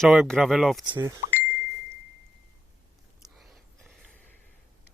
Czołem gravelowcy.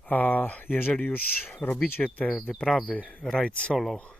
A jeżeli już robicie te wyprawy ride solo,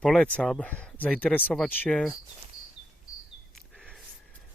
polecam zainteresować się,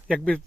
jakby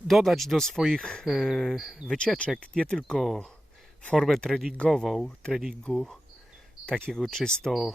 dodać do swoich e, wycieczek nie tylko formę treningową, treningu takiego czysto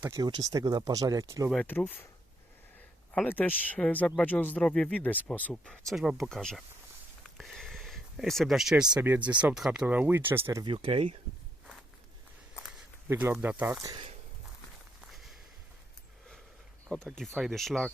takiego czystego naparzania kilometrów, ale też e, zadbać o zdrowie w inny sposób. Coś Wam pokażę. Jestem na ścieżce między Southampton a Winchester w UK. Wygląda tak. O taki fajny szlak.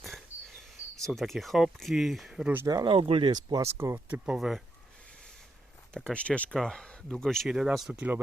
Są takie chopki różne, ale ogólnie jest płasko, typowe. Taka ścieżka długości 11 km.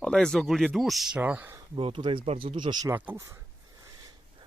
Ona jest ogólnie dłuższa, bo tutaj jest bardzo dużo szlaków,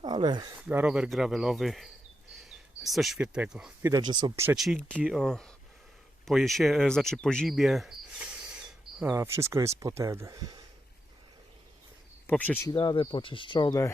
ale na rower gravelowy jest coś świetnego. Widać, że są przecinki o, po jesie, e, znaczy po zimie, a wszystko jest po ten poprzecinane, poczyszczone.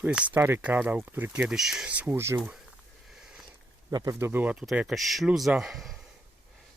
Tu jest stary kanał, który kiedyś służył. Na pewno była tutaj jakaś śluza.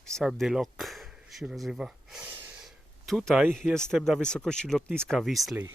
Sandy Lock się nazywa. Tutaj jestem na wysokości lotniska Wisley.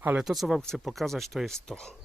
Ale to, co Wam chcę pokazać, to jest to.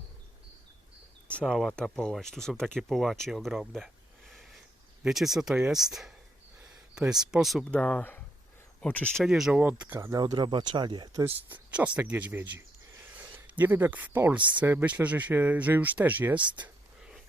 Cała ta połać. Tu są takie połacie ogromne. Wiecie, co to jest? To jest sposób na oczyszczenie żołądka, na odrabaczanie. To jest czosnek niedźwiedzi. Nie wiem jak w Polsce, myślę, że, się, że już też jest.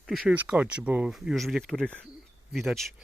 Tu się już kończy, bo już w niektórych widać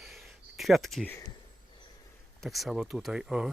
kwiatki. Tak samo tutaj, o.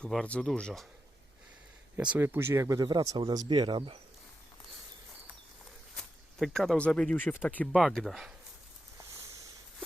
Go bardzo dużo. Ja sobie później, jak będę wracał, nazbieram. Ten kanał zamienił się w takie bagna.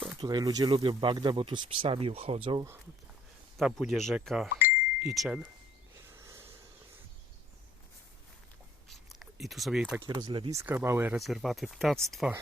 No, tutaj ludzie lubią bagna, bo tu z psami chodzą. Tam płynie rzeka Iczen. I tu sobie takie rozlewiska, małe rezerwaty ptactwa.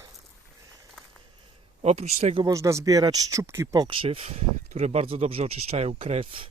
Oprócz tego można zbierać szczupki pokrzyw, które bardzo dobrze oczyszczają krew,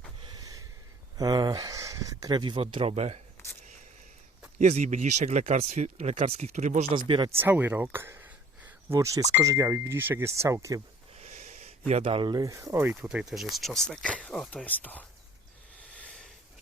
e, krew i wątrobę. Jest i mniszek lekarstwi, lekarski, który można zbierać cały rok, włącznie z korzeniami. Mniszek jest całkiem jadalny. O i tutaj też jest czosnek. O, to jest to.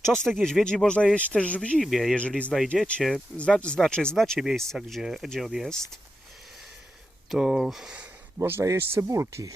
Czosnek niedźwiedzi można jeść też w zimie, jeżeli znajdziecie, zna, znaczy znacie miejsca, gdzie, gdzie on jest, to można jeść cebulki,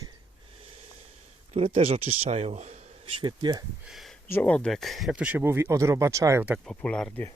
które też oczyszczają świetnie żołądek, jak to się mówi, odrobaczają tak popularnie.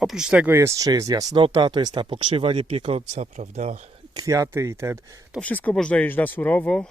Oprócz tego jeszcze jest jasnota, to jest ta pokrzywa niepiekąca, prawda, kwiaty i ten, to wszystko można jeść na surowo,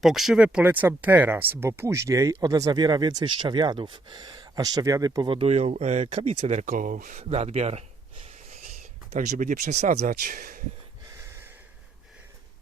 Pokrzywę polecam teraz, bo później ona zawiera więcej szczawianów, a szczawiany powodują e, kamicę nerkową, nadmiar. Tak, żeby nie przesadzać.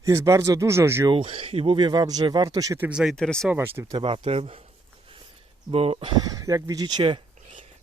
Jest bardzo dużo ziół i mówię Wam, że warto się tym zainteresować, tym tematem, bo jak widzicie,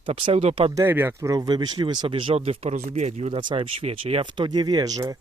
ta pseudopandemia, którą wymyśliły sobie rządy w porozumieniu na całym świecie, ja w to nie wierzę,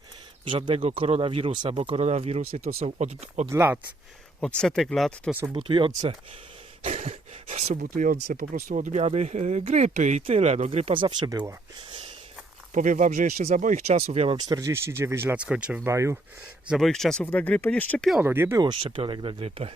żadnego koronawirusa, bo koronawirusy to są od, od lat od setek lat to są mutujące to są mutujące po prostu odmiany e, grypy i tyle. No grypa zawsze była. Powiem wam, że jeszcze za moich czasów, ja mam 49 lat, skończę w maju, za moich czasów na grypę nie szczepiono, nie było szczepionek na grypę.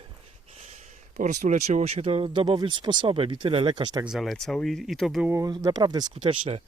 Po prostu leczyło się to domowym sposobem i tyle. Lekarz tak zalecał i, i to było naprawdę skuteczne.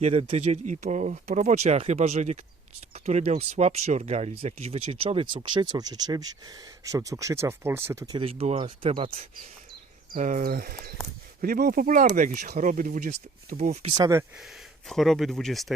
Jeden tydzień i po, po robocie, a chyba, że nie, który miał słabszy organizm, jakiś wycieńczony cukrzycą czy czymś. Zresztą cukrzyca w Polsce to kiedyś była temat. E, to nie było popularne, jakieś choroby 20. To było wpisane w choroby XXI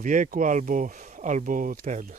wieku albo, albo ten.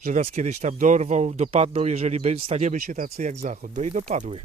Że nas kiedyś tam dorwą, dopadną, jeżeli my staniemy się tacy jak Zachód. No i dopadły.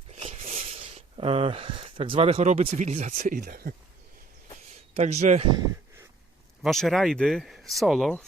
Tak zwane choroby cywilizacyjne. Także wasze rajdy solo,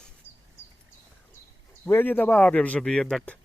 bo ja nie namawiam, żeby jednak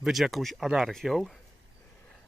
być jakąś anarchią,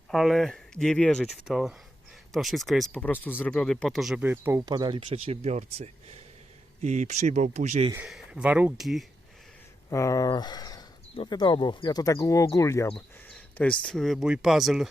ale nie wierzyć w to. To wszystko jest po prostu zrobione po to, żeby poupadali przedsiębiorcy i przyjmą później warunki. No wiadomo, ja to tak uogólniam. To jest y, mój puzzle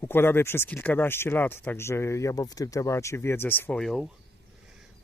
układane przez kilkanaście lat, także ja mam w tym temacie wiedzę swoją,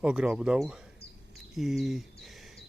ogromną i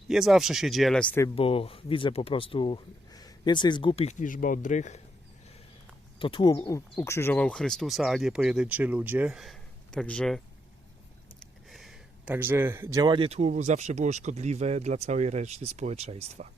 nie zawsze się dzielę z tym, bo widzę po prostu więcej z głupich niż mądrych. To tłum ukrzyżował Chrystusa, a nie pojedynczy ludzie. Także, także działanie tłumu zawsze było szkodliwe dla całej reszty społeczeństwa.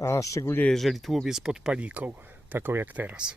A szczególnie jeżeli tłum jest pod paniką, taką jak teraz.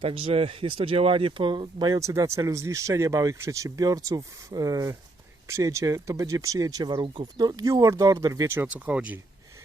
Także jest to działanie po, mające na celu zniszczenie małych przedsiębiorców. E, przyjęcie, to będzie przyjęcie warunków. No, New World Order, wiecie o co chodzi.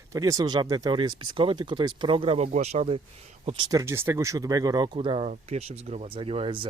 To nie są żadne teorie spiskowe, tylko to jest program ogłaszany od 1947 roku na pierwszym zgromadzeniu ONZ.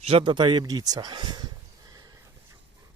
Żadna tajemnica.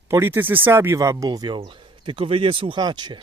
Politycy sami wam mówią, tylko wy nie słuchacie.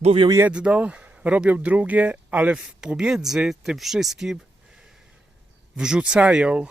Mówią jedno, robią drugie, ale pomiędzy tym wszystkim wrzucają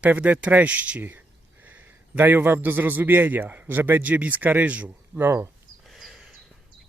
pewne treści. Dają wam do zrozumienia, że będzie miska ryżu. No.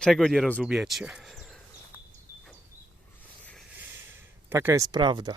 Czego nie rozumiecie? Taka jest prawda.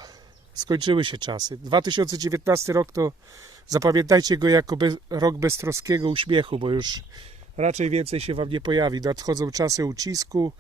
Skończyły się czasy. 2019 rok to zapamiętajcie go jako rok beztroskiego uśmiechu, bo już raczej więcej się wam nie pojawi. Nadchodzą czasy ucisku,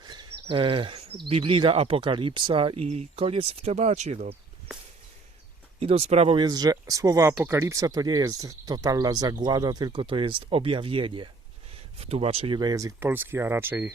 e, biblijna apokalipsa i koniec w temacie. No. Inną sprawą jest, że słowo apokalipsa to nie jest totalna zagłada, tylko to jest objawienie w tłumaczeniu na język polski, a raczej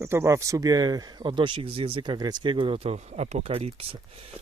no to ma w sumie odnośnik z języka greckiego, no to apokalipsa,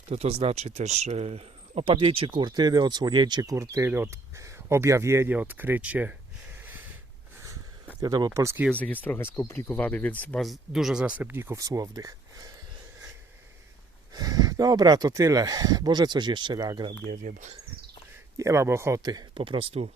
to to znaczy też e, opadnięcie kurtyny, odsłonięcie kurtyny, od, objawienie, odkrycie. Wiadomo, polski język jest trochę skomplikowany, więc ma dużo zastępników słownych. Dobra, to tyle. Może coś jeszcze nagram, nie wiem. Nie mam ochoty, po prostu.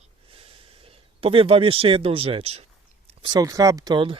Powiem Wam jeszcze jedną rzecz. W Southampton,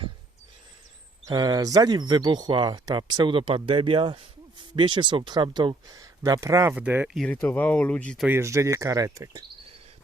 e, zanim wybuchła ta pseudopandemia, w mieście Southampton naprawdę irytowało ludzi to jeżdżenie karetek.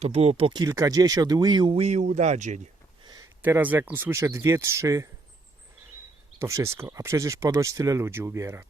To było po kilkadziesiąt wiu wiu na dzień. Teraz jak usłyszę dwie, trzy, to wszystko. A przecież ponoć tyle ludzi umiera.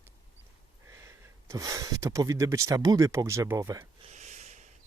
To, to powinny być tabuny pogrzebowe.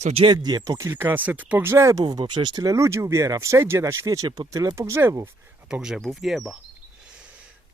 Codziennie po kilkaset pogrzebów, bo przecież tyle ludzi umiera. Wszędzie na świecie po tyle pogrzebów, a pogrzebów nie ma.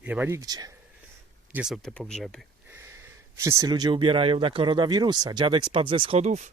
Nie ma nigdzie. Gdzie są te pogrzeby? Wszyscy ludzie umierają na koronawirusa. Dziadek spadł ze schodów.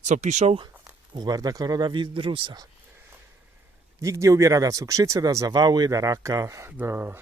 Co piszą? Umarł na koronawirusa. Nikt nie umiera na cukrzycę, na zawały, na raka, na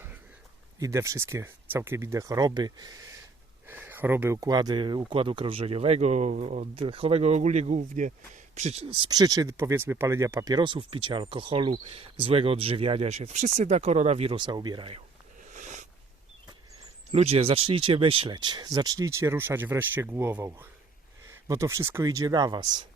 inne wszystkie całkiem inne choroby choroby układy, układu krążeniowego, oddechowego ogólnie głównie z przyczyn powiedzmy palenia papierosów, picia alkoholu, złego odżywiania się. Wszyscy na koronawirusa umierają. Ludzie, zacznijcie myśleć, zacznijcie ruszać wreszcie głową, bo to wszystko idzie na was.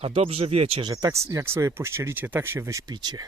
A dobrze wiecie, że tak jak sobie pościelicie, tak się wyśpicie.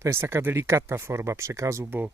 To jest taka delikatna forma przekazu, bo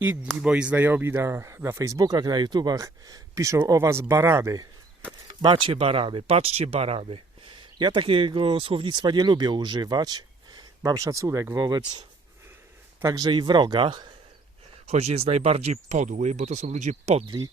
inni moi znajomi na, na Facebookach, na YouTubach piszą o was barany. Macie barany, patrzcie barany. Ja takiego słownictwa nie lubię używać. Mam szacunek wobec także i wroga, choć jest najbardziej podły, bo to są ludzie podli,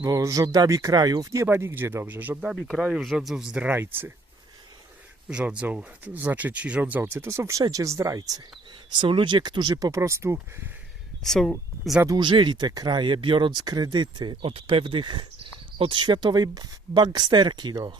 bo rządami krajów nie ma nigdzie dobrze. Rządami krajów rządzą zdrajcy. Rządzą, to znaczy ci rządzący, to są wszędzie zdrajcy. Są ludzie, którzy po prostu są zadłużyli te kraje, biorąc kredyty od pewnych, od światowej banksterki. No.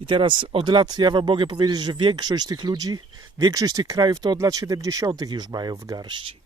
I teraz od lat, ja wam mogę powiedzieć, że większość tych ludzi, większość tych krajów to od lat 70. już mają w garści.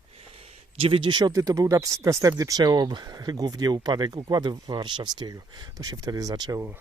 90. to był następny przełom, głównie upadek Układu Warszawskiego. To się wtedy zaczęło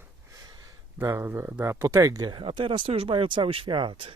na, na, na potęgę, a teraz to już mają cały świat.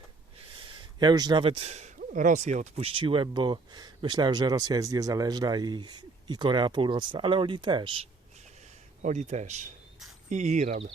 Ja już nawet Rosję odpuściłem, bo myślałem, że Rosja jest niezależna i, i Korea Północna, ale oni też. Oni też. I Iran.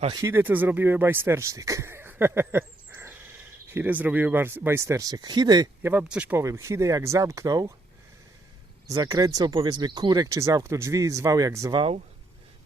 A Chiny to zrobiły majstersztyk. Chiny zrobiły majstersztyk. Chiny, ja wam coś powiem, Chiny jak zamkną, zakręcą powiedzmy kurek, czy zamkną drzwi, zwał jak zwał,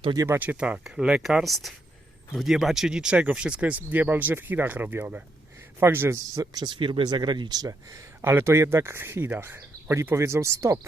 to nie macie tak, lekarstw, no nie macie niczego, wszystko jest niemalże w Chinach robione. Fakt, że z, przez firmy zagraniczne, ale to jednak w Chinach. Oni powiedzą stop.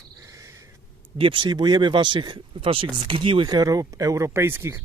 Nie przyjmujemy waszych, waszych zgniłych euro, europejskich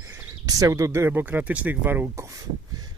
pseudodemokratycznych warunków,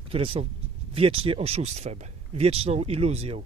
które są wiecznie oszustwem, wieczną iluzją.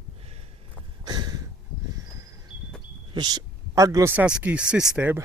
Przecież anglosaski system,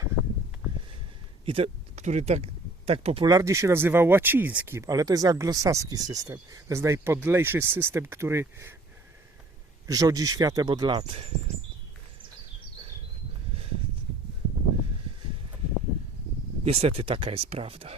i te, który tak, tak popularnie się nazywa łacińskim, ale to jest anglosaski system. To jest najpodlejszy system, który rządzi światem od lat. Niestety taka jest prawda.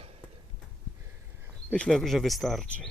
Myślę, że wystarczy.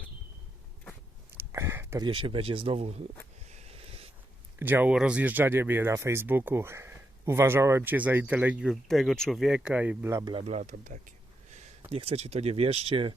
Pewnie się będzie znowu działo rozjeżdżanie mnie na Facebooku. Uważałem cię za inteligentnego człowieka i bla bla bla tam takie. Nie chcecie to nie wierzcie.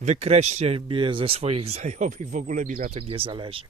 Wykreślcie mnie ze swoich znajomych, w ogóle mi na tym nie zależy.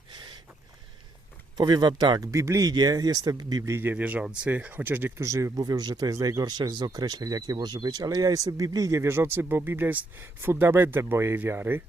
Powiem wam tak, biblijnie, jestem biblijnie wierzący, chociaż niektórzy mówią, że to jest najgorsze z określeń, jakie może być, ale ja jestem biblijnie wierzący, bo Biblia jest fundamentem mojej wiary.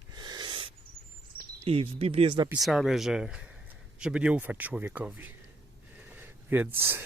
I w Biblii jest napisane, że żeby nie ufać człowiekowi. Więc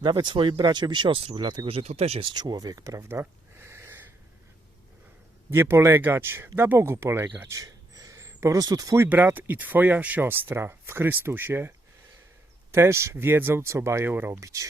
nawet swoim braciom i siostrom, dlatego że to też jest człowiek, prawda? Nie polegać, na Bogu polegać. Po prostu twój brat i twoja siostra w Chrystusie też wiedzą, co mają robić.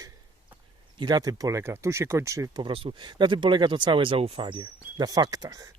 I na tym polega. Tu się kończy po prostu. Na tym polega to całe zaufanie. Na faktach.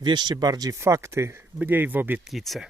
Wierzcie bardziej w fakty, mniej w obietnice.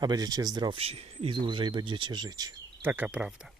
A będziecie zdrowsi i dłużej będziecie żyć. Taka prawda.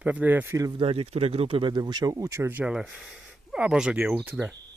Pewnie film na niektóre grupy będę musiał uciąć, ale. A może nie utnę.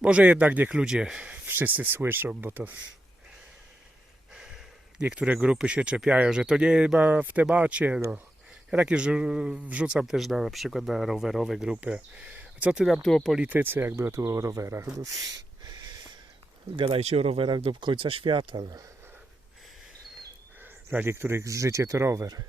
Może jednak niech ludzie wszyscy słyszą, bo to niektóre grupy się czepiają, że to nie ma w temacie. No. Ja takie wrzucam też na, na przykład na rowerowe grupy. A co ty nam tu o polityce, jakby tu o rowerach? No, gadajcie o rowerach do końca świata. No. Dla niektórych życie to rower.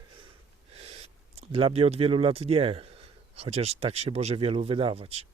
Dla mnie od wielu lat nie. Chociaż tak się może wielu wydawać.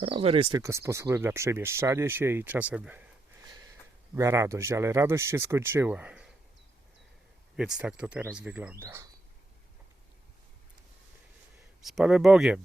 Rower jest tylko sposobem na przemieszczanie się i czasem na radość, ale radość się skończyła. Więc tak to teraz wygląda. Z Panem Bogiem.